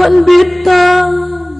vẫn biết ta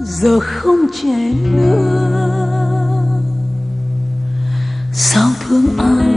giờ không trẻ nữa. Sao thương ai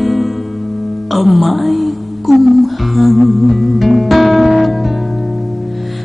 ở mãi cung hằng?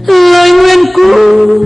Lời nguyện cũ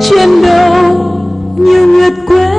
trên đầu như nguyệt quế.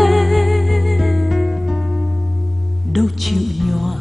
Đâu chịu nhòa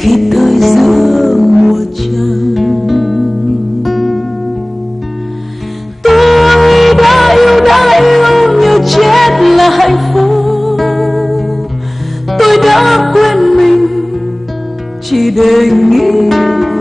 khi tới giữa để nghĩ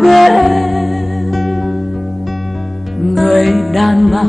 về em người đàn bà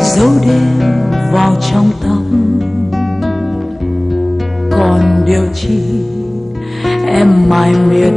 giấu đêm vào trong tóc còn điều chi em mãi miệt?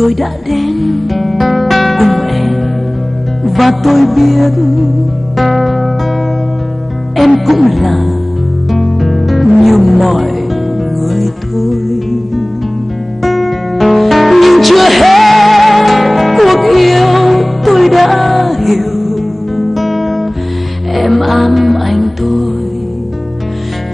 Tôi đã đến. Cùng em và tôi biết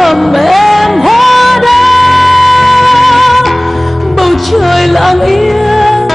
hầm em hóa đá bầu trời lặng yên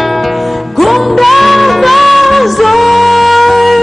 cũng đã vỡ rồi.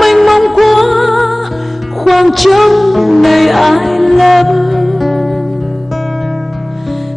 Mênh mông quá, khoảng trống này ai lấp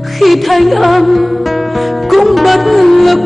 khi thanh âm cũng bất lực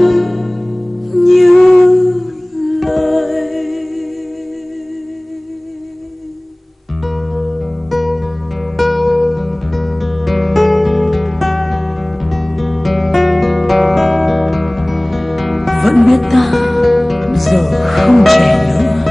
giờ không trẻ nữa.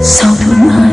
Sao thương ai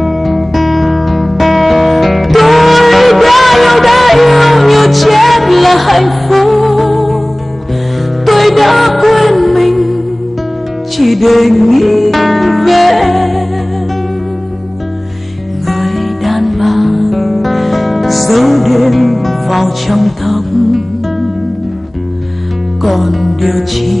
chi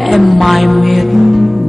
em mãi miết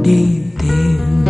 đi tìm.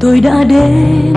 Tôi đã đến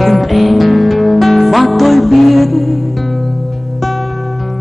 tìm em và tôi biết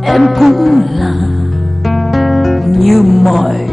em cũng là như mọi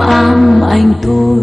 Am ám anh tôi,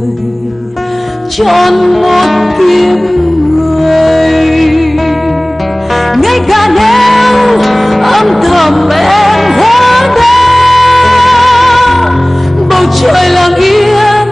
chọn một kiếp người. Ngay cả nếu âm thầm em hóa đá bầu trời lặng yên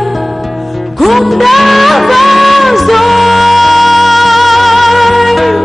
cũng đã vỡ rồi.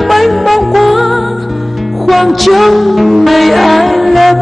Mênh mông quá, khoảng trống này ai lắm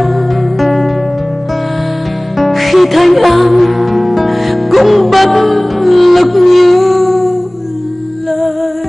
khi thanh âm lực như lời.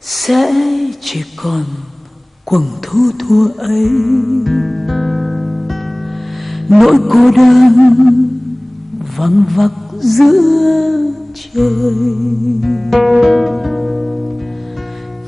Sẽ chỉ còn quầng thu thua ấy. Nỗi cô đơn vắng vặc giữa trời.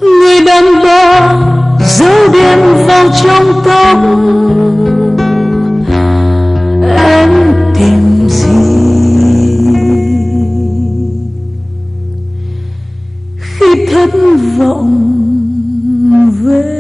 Người đàn bà dấu đen vào trong tóc. khi thất vọng về